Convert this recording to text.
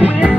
win.